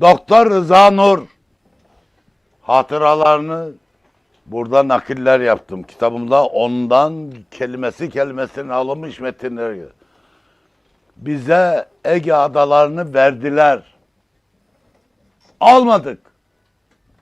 Doktor Rıza Nur hatıralarını burada nakiller yaptım. Kitabımda ondan kelimesi kelimesine alınmış metinler. Bize Ege adalarını verdiler. Almadık.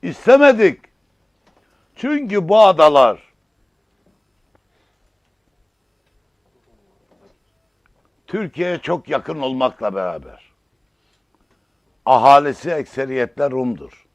İstemedik. Çünkü bu adalar Türkiye'ye çok yakın olmakla beraber ahalisi ekseriyetle Rum'dur.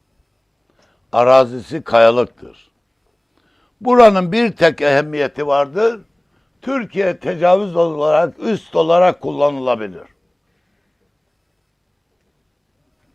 Arazisi kayalıktır. Buranın bir tek ehemmiyeti vardır. Türkiye tecavüz olarak, üst olarak kullanılabilir.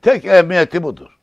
Tek ehemmiyeti budur.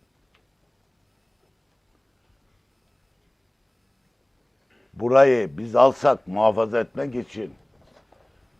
Burayı biz alsak muhafaza etmek için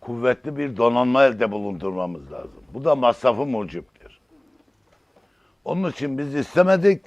kuvvetli bir donanma elde bulundurmamız lazım. Bu da masrafı muciptir. Onun için biz istemedik.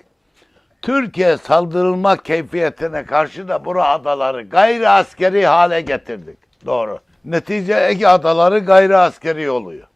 Türkiye saldırılma keyfiyetine karşı da bura adaları gayri askeri hale getirdik. Doğru. Netice Ege adaları gayri askeri oluyor.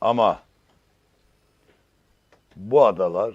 Ama bu adalar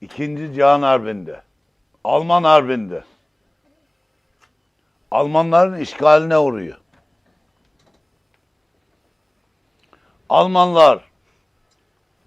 İkinci Cihan Harbi'nde, Alman Harbi'nde Almanların işgaline uğruyor. Almanlar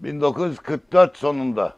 1944 sonunda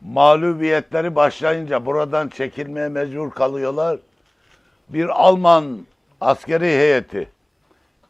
mağlubiyetleri başlayınca buradan çekilmeye mecbur kalıyorlar. Bir Alman askeri heyeti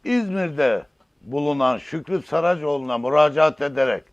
İzmir'de bulunan Şükrü Saracoğlu'na müracaat ederek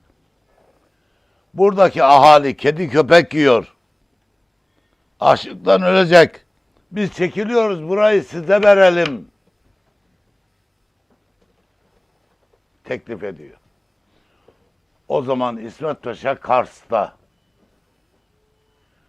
buradaki ahali kedi köpek yiyor. Açlıktan ölecek. Biz çekiliyoruz burayı size verelim. Teklif ediyor. O zaman İsmet Paşa Kars'ta.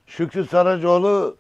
Şükrü Saracoğlu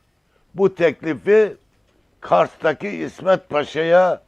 bu teklifi Kars'taki İsmet Paşa'ya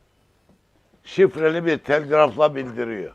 şifreli bir telgrafla bildiriyor.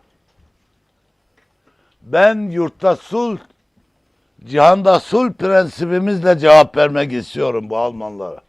Ben yurtta sulh, cihanda sulh prensibimizle cevap vermek istiyorum bu Almanlara.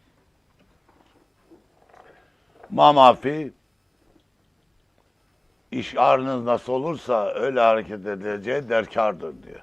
Mamafi işarınız nasıl olursa öyle hareket edileceği derkardır diyor.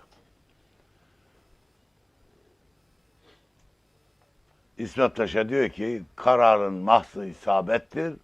İsmet Paşa diyor ki kararın mahzı isabettir.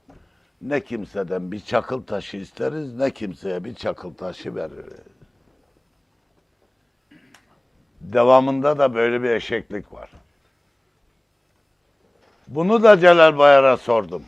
Ne kimseden bir çakıl taşı isteriz ne kimseye bir çakıl taşı veririz. Devamında da böyle bir eşeklik var. Bunu da Celal Bayar'a sordum.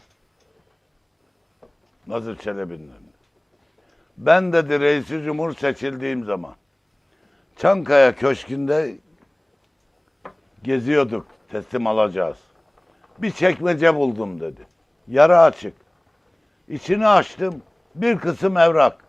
Nazır Çelebi'nin. Ben dedi reisi cumhur seçildiğim zaman Çankaya Köşkü'nde geziyorduk teslim alacağız. Bir çekmece buldum dedi. Yarı açık. İçini açtım. Bir kısım evrak.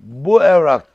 Bu evrak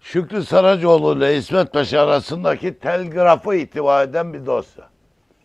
Şükrü Saracoğlu ile İsmet Paşa arasındaki telgrafı ihtiva eden bir dosya.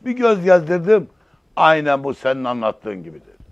Bir göz gezdirdim. Aynen bu senin anlattığın gibi dedi.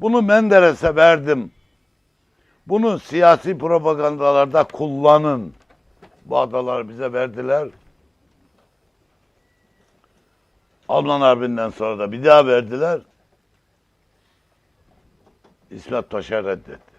Bunu Menderes'e verdim. Bunu siyasi propagandalarda kullanın. Bu adaları bize verdiler. Alman Harbi'nden sonra da bir daha verdiler. İsmet Paşa reddetti.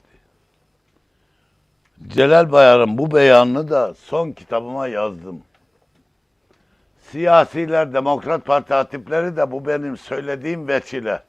Celal Bayar'ın bu beyanını da son kitabıma yazdım. Siyasiler, Demokrat Parti hatipleri de bu benim söylediğim veçile.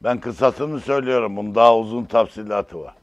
Ben kısasını söylüyorum. Bunun daha uzun tafsilatı var.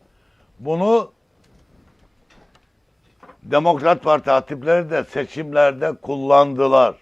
Bunu Demokrat Parti hatipleri de seçimlerde kullandılar.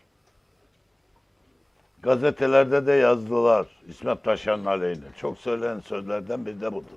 Gazetelerde de yazdılar İsmet Paşa'nın aleyhine. Çok söylenen sözlerden biri de budur.